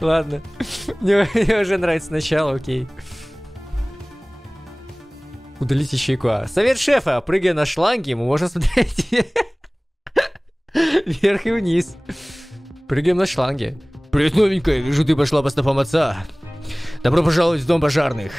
Ладно. Мне, уже нравится начало, окей. Удалите чайку. А. Совет шефа. Прыгая на шланги, мы можем смотреть вверх и вниз. Прыгаем на шланге. Привет, новенькая. Вижу, ты пошла по стопам отца. Добро пожаловать в дом пожарных.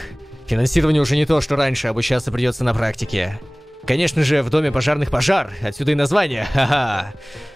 Финансирование уже не то, что раньше, обучаться придется на практике. Конечно же, в доме пожарных пожар, отсюда и название, ха-ха.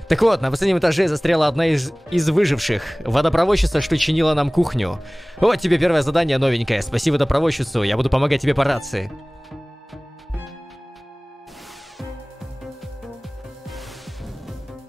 Так вот, на последнем этаже застряла одна из, из выживших, водопроводчица, что чинила нам кухню. Вот тебе первое задание новенькое, спаси водопроводчицу, я буду помогать тебе по рации.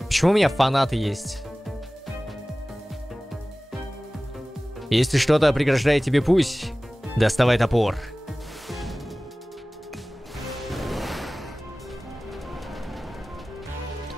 Почему у меня фанаты есть? Если что-то преграждает тебе путь, доставай топор.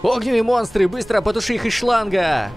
Огненные монстры, быстро потуши их из шланга!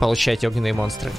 Получайте огненные монстры.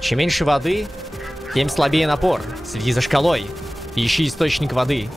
Чем меньше воды, тем слабее напор. Следи за шкалой. Ищи источник воды.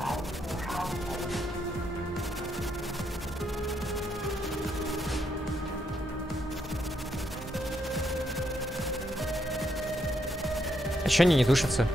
Чё они не тушатся?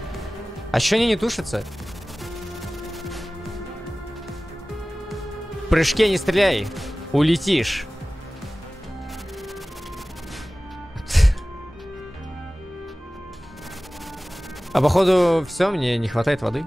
А чё они не тушатся? В прыжке не стреляй. Улетишь. А походу все, мне не хватает воды.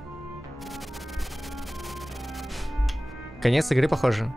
Конец игры, похоже.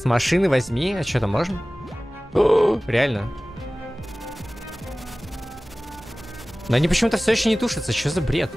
С машины возьми, а что там можно? О, реально. Но они почему-то все еще не тушатся, что за бред?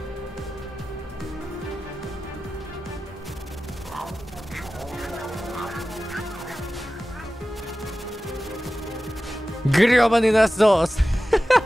Гребаный насос!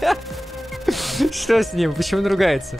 Что с ним? Почему он ругается?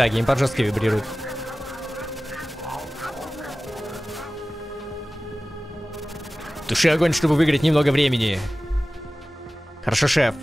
Да, геймпад жестко вибрирует. Туши огонь, чтобы выиграть немного времени. Хорошо, шеф.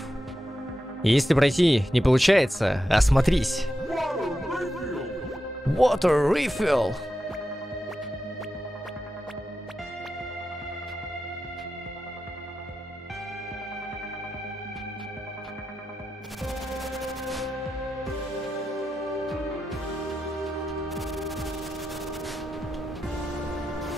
Если пройти не получается, осмотрись. Water refill.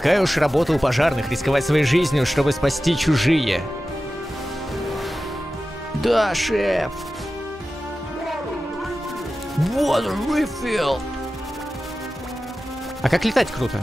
Такая уж работа у пожарных, рисковать своей жизнью, чтобы спасти чужие. Да, шеф. Water refill. А как летать круто?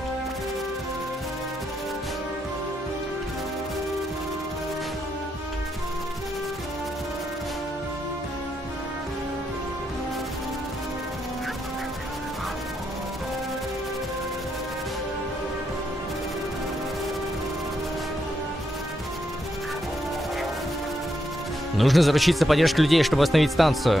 Нужно заручиться поддержкой людей, чтобы остановить станцию.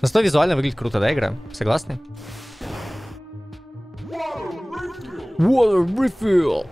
Но зато визуально выглядит круто, да, игра? Согласны? Water refill.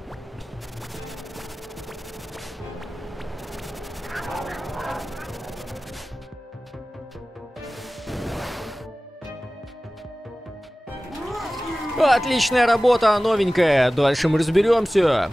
Отличная работа, новенькая. Дальше мы разберемся.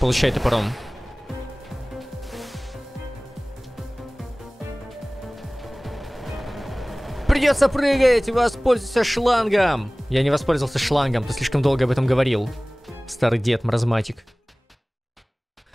Получай топором. Придется прыгать, воспользуйся шлангом. Я не воспользовался шлангом, ты слишком долго об этом говорил. Старый дед, маразматик.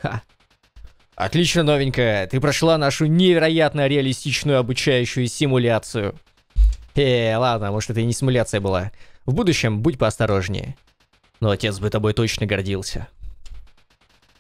Ха. Отлично, новенькая. Ты прошла нашу невероятно реалистичную обучающую симуляцию. Э, ладно, может это и не симуляция была. В будущем будь поосторожнее. Но отец бы тобой точно гордился.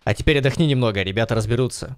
А теперь отдохни немного, ребята разберутся.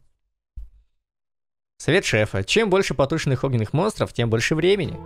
Совет шефа. Чем больше потушенных огненных монстров, тем больше времени.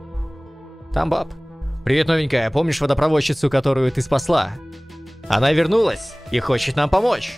Там баб. Привет, новенькая. Помнишь водопроводчицу, которую ты спасла? Она вернулась и хочет нам помочь.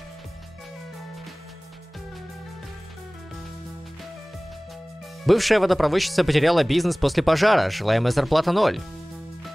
Бывшая водопроводчица потеряла бизнес после пожара, желаемая зарплата ноль.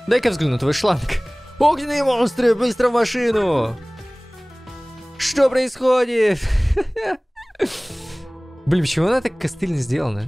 Дай-ка взгляну твой шланг. Огненные монстры, быстро в машину! Что происходит? Блин, почему она так костыльно сделана?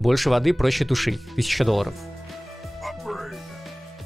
Больше воды проще тушить. Тысяча долларов.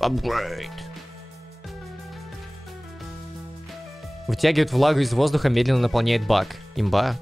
Upgrade. Вытягивает влагу из воздуха, медленно наполняет бак. Имба.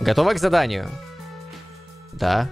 Готова к заданию? Да.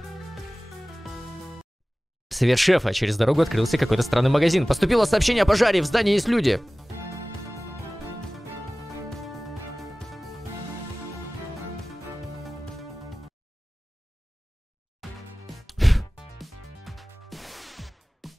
Совет шефа. Через дорогу открылся какой-то странный магазин. Поступило сообщение о пожаре. В здании есть люди.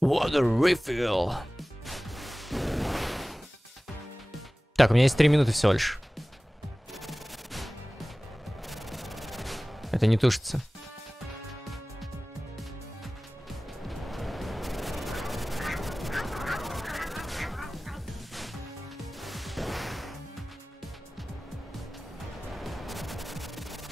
Water refill. Так, у меня есть три минуты всего лишь. Это не тушится.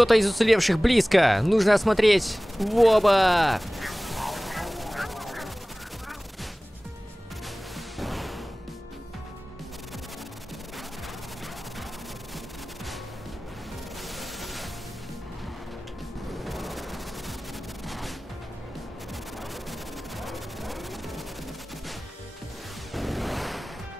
Кто-то из уцелевших близко. Нужно осмотреть. В оба!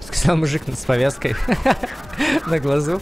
Сказал мужик с повязкой на глазу.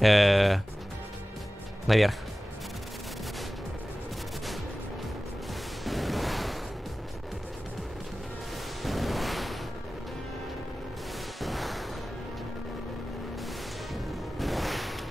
Э наверх.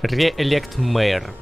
Реэлект мэр.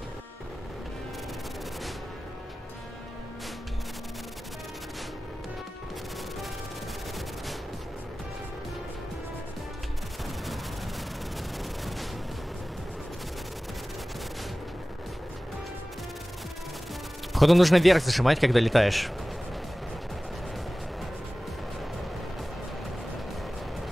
Походу нужно вверх зажимать, когда летаешь.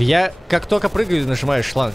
Я как только прыгаю, нажимаю шланг.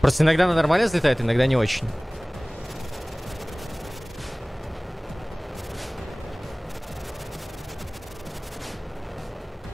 Просто иногда она нормально взлетает, иногда не очень.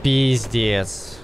Пиздец.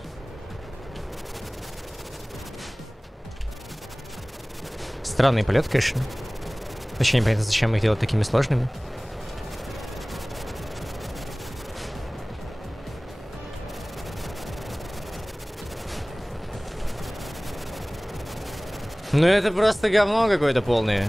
Странный полет, конечно. Вообще непонятно, зачем их делать такими сложными. Ну это просто говно какое-то полное.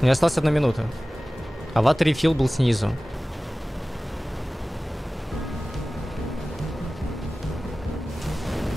У меня одна минута. А ватер фил был снизу.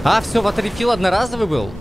А, все, ватерифил одноразовый был?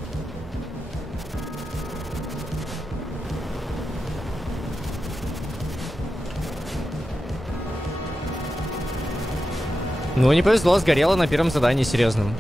Ну, не повезло, сгорело на первом задании серьезном.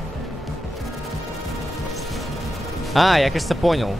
А, я, кажется, понял.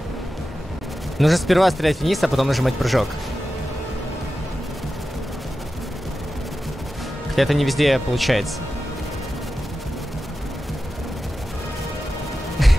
Нужно сперва стрелять вниз, а потом нажимать прыжок. Это не везде получается.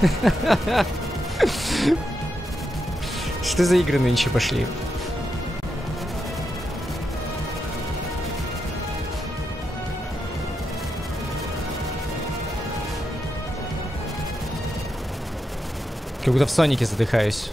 Что за игры нынче пошли? Как будто в Сонике задыхаюсь.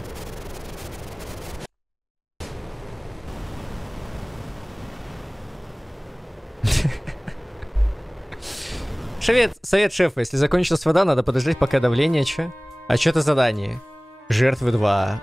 Совет, совет шефа, если закончилась вода, надо подождать, пока давление, чё? А что это задание? Жертвы 2.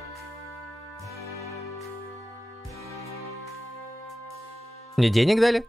Мне денег дали?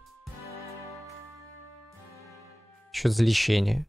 Что за лечение?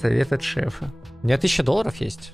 Совет от шефа. У меня тысяча долларов есть.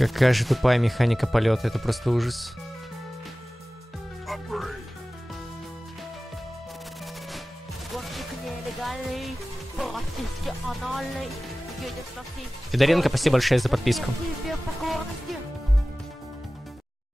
Какая же тупая механика полета, это просто ужас. Федоренко, спасибо большое за подписку.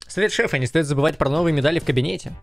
Совет шефа, не стоит забывать про новые медали в кабинете.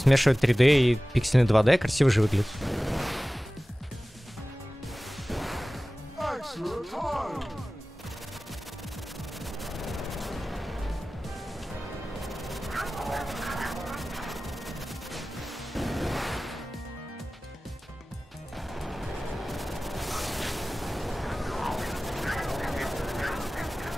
Чем смешивать 3D и пиксельный 2D, красиво же выглядит.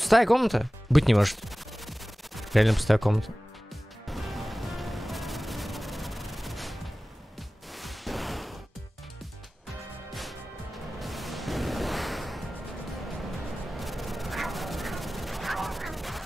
Пустая комната? Быть не может. Реально пустая комната.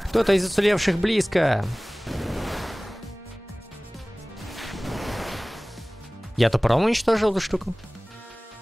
Кто-то из уцелевших близко. Я топором уничтожил эту штуку.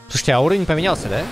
Слушайте, а уровень поменялся, да?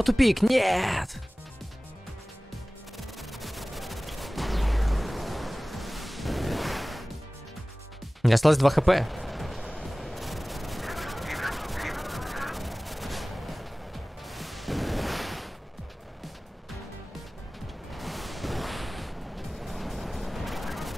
Снова тупик, нет! Меня осталось 2 хп.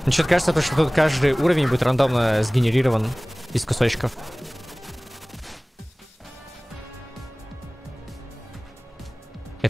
Мне что-то кажется, что тут каждый уровень будет рандомно сгенерирован из кусочков.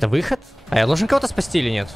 Это выход? А я должен кого-то спасти или нет?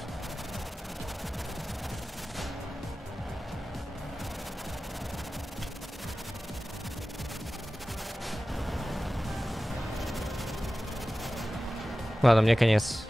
Ладно, мне конец.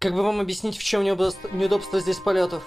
Как бы вам объяснить, в чем неудобство, неудобство здесь полетов?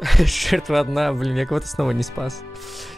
Жертва одна, блин, я кого-то снова не спас.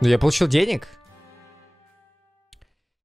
Ну, я получил денег.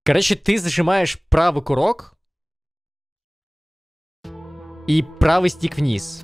Короче, ты зажимаешь правый курок и правый стик вниз.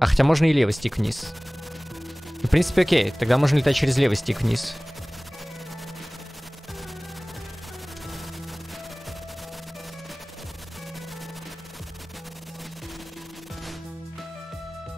А хотя можно и левый стик вниз. В принципе, окей. Тогда можно летать через левый стик вниз.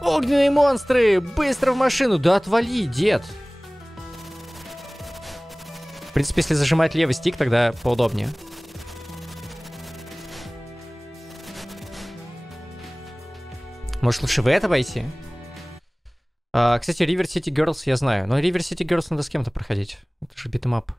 Огненные монстры! Быстро в машину! Да отвали, дед! Принципе, если зажимать левый стик, тогда поудобнее. Может, лучше в это войти? А, кстати, River City Girls я знаю. Но River City Girls надо с кем-то проходить. Это же beat 'em up.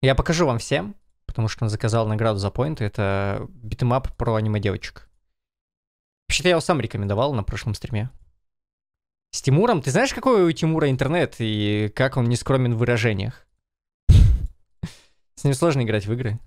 Я покажу вам всем, потому что он заказал награду за поинты. Это beat 'em up про аниме-девочек. Вообще-то я его сам рекомендовал на прошлом стриме. С Тимуром? Ты знаешь, какой у Тимура интернет и как он не скромен в выражениях? С ним сложно играть в игры.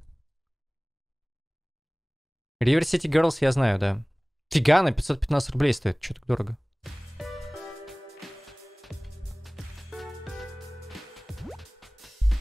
River City Girls я знаю, да. Фига, на 515 рублей стоит. Что так дорого?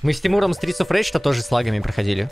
Мы с Тимуром Streets of Rage-то тоже с лагами проходили.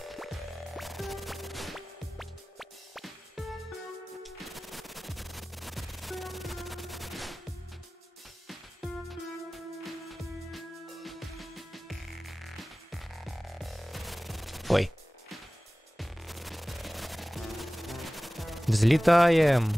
Взлетаем.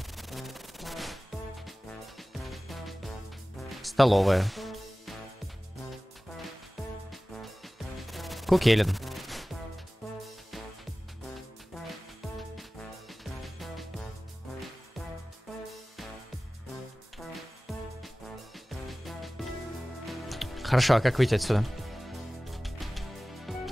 Столовая. Кукелин. Хорошо, а как выйти отсюда?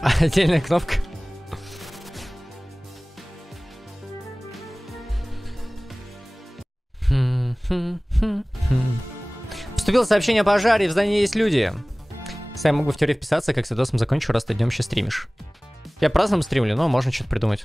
Отдельная кнопка. Поступило сообщение о пожаре, в здании есть люди. Я могу в теории вписаться, как с видосом закончу, раз ты днем еще стримишь. Я праздным стримлю, но можно что-то придумать.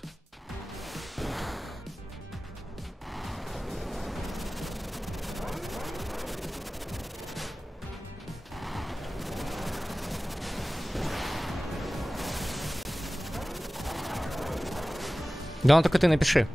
Да, ну только ты напиши.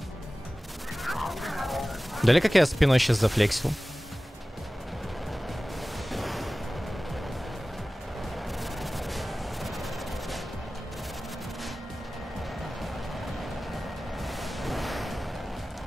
Дали как я спиной сейчас зафлексил?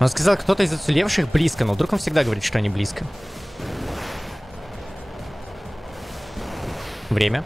Он сказал, кто-то из уцелевших близко, но вдруг он всегда говорит, что они близко. Время.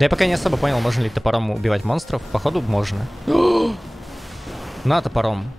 Да я пока не особо понял, можно ли топором убивать монстров. Походу, можно. На топором.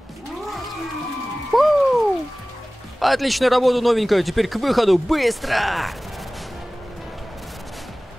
Отличная работа, новенькая. Теперь к выходу. Быстро!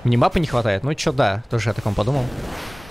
Мне мапы не хватает. Ну, чё, да. Тоже о таком подумал.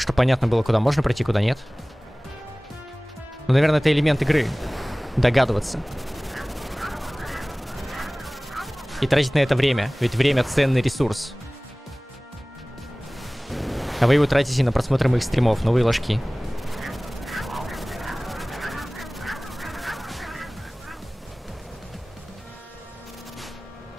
Чтобы понятно было, куда можно пройти, куда нет. Ну, наверное, это элемент игры. Догадываться. И тратить на это время. Ведь время ценный ресурс. А вы его тратите на просмотр моих стримов. Новые ложки.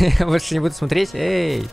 Я больше не буду смотреть. Эй,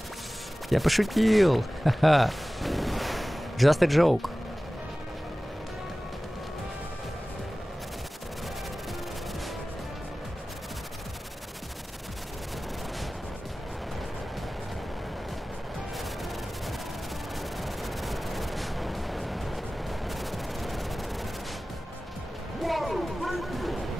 я пошутил. Ха-ха. Just a joke.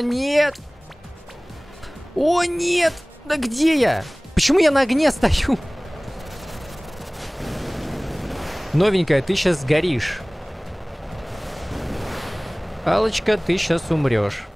О, нет! О, нет! Да где я? Почему я на огне стою? Новенькая, ты сейчас сгоришь. Алочка, ты сейчас умрешь.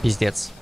Пиздец.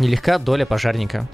Нелегка доля пожарника.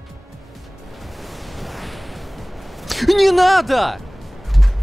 Не надо!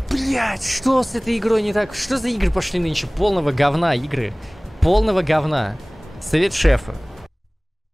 Блять, что с этой игрой не так? Что за игры пошли нынче? Полного говна игры. Полного говна. Совет шефа.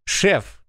Шеф.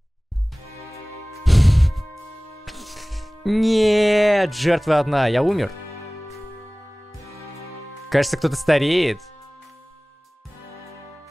Нет, жертва одна. Я умер. Кажется, кто-то стареет.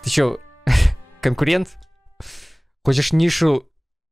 Ты чё, конкурент? Хочешь нишу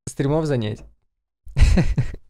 стримов занять?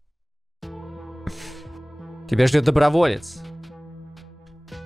Тебя ждет доброволец.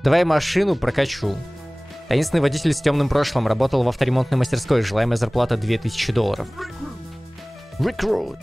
Давай машину прокачу. Таинственный водитель с темным прошлым работал в авторемонтной мастерской. Желаемая зарплата 2000 долларов. Рекрут.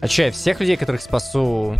А че, я всех людей, которых спасу...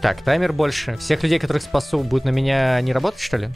Так, таймер больше. Всех людей, которых спасу, будут на меня не работать, что ли?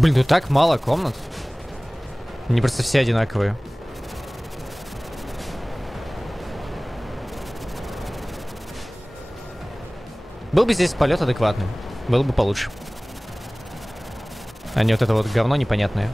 Блин, тут так мало комнат. Они просто все одинаковые. Был бы здесь полет адекватный, Было бы получше. А не вот это вот говно непонятное.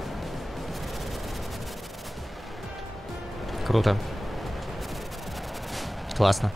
Круто. Классно.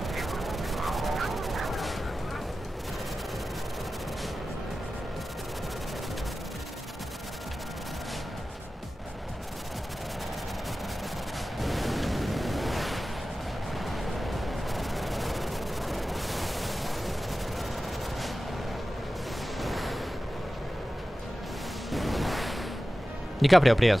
Ди Каприо, привет.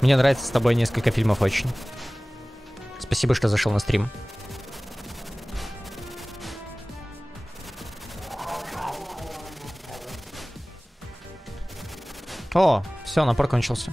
Мне нравится с тобой несколько фильмов очень. Спасибо, что зашел на стрим. О, все, напор кончился.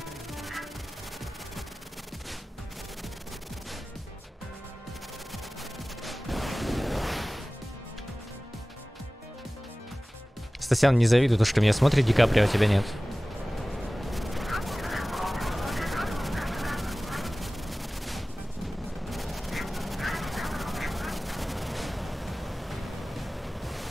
Стасян, не завидую, то, что меня смотрит Ди Каприо, а тебя нет.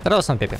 Здорово, Сан Пепе.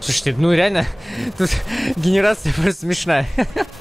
Слушайте, ну реально, тут генерация просто смешная.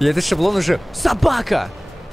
Я этот шаблон уже... Собака!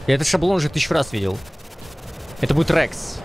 Я этот шаблон уже тысячу раз видел. Это будет Рекс.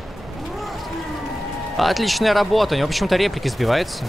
Отличная работа. У него почему-то реплики сбиваются.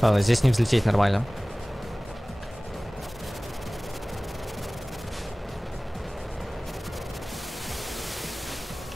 Ладно, здесь не взлететь нормально.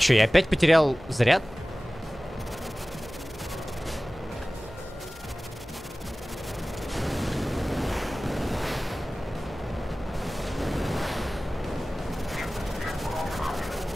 Че, я опять потерял заряд?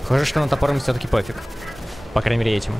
Похоже, что на топором все-таки пофиг. По крайней мере, этим.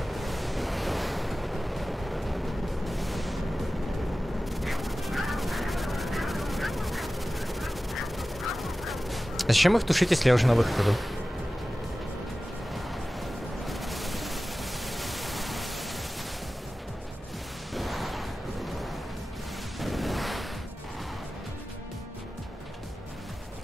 Зачем их тушить, если я уже на выход иду?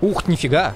Ух, нифига.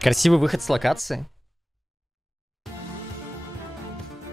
Красивый выход с локации.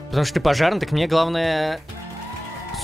Потому что ты пожарный, так мне главное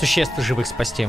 существ живых спасти.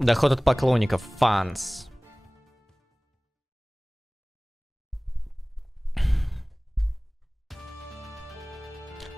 Доход от поклонников. Фанс.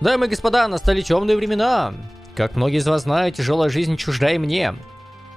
Дамы и господа, настали темные времена. Как многие из вас знают, тяжелая жизнь чужда и мне.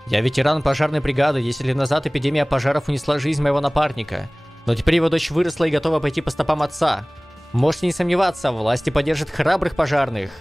Я ветеран пожарной бригады, 10 лет назад эпидемия пожаров унесла жизнь моего напарника. Но теперь его дочь выросла и готова пойти по стопам отца. Можете не сомневаться, власти поддержат храбрых пожарных.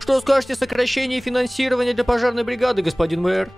Что скажете о сокращении финансирования для пожарной бригады, господин мэр?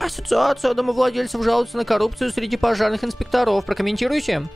Ассоциация домовладельцев жалуется на коррупцию среди пожарных инспекторов. Прокомментируйте.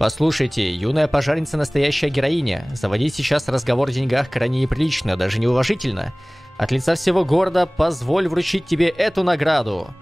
Послушайте, юная пожарница настоящая героиня. Заводить сейчас разговор о деньгах крайне неприлично, даже неуважительно. От лица всего города позволь вручить тебе эту награду.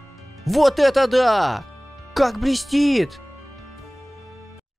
Вот это да! Как блестит!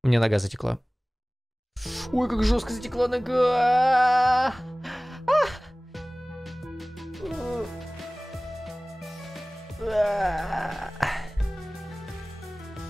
Мне нога затекла. Ой, как жестко затекла нога!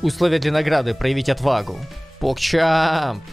Условия для награды. Проявить отвагу. Покчамп.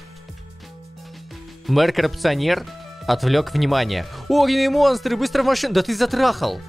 Мэр-коррупционер отвлек внимание. Огненные монстры, быстро в машину. Да ты затрахал.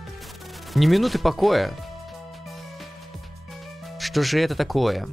Ни минуты покоя. Что же это такое?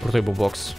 Крутой бубокс.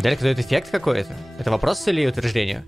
Далька дает эффект какой-то? Это вопрос или утверждение?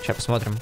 Сейчас посмотрим.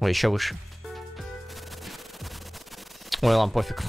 Ой, еще выше. Ой, ладно, пофиг.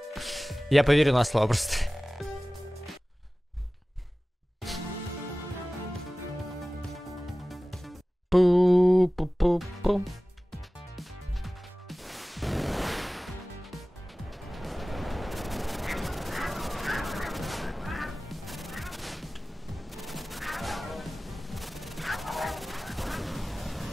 Я поверю на слово просто.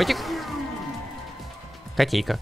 Котик? Котейка.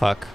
Фак.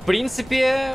В принципе...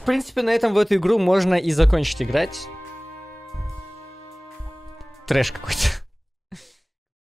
В принципе, на этом в эту игру можно и закончить играть. Трэш какой-то.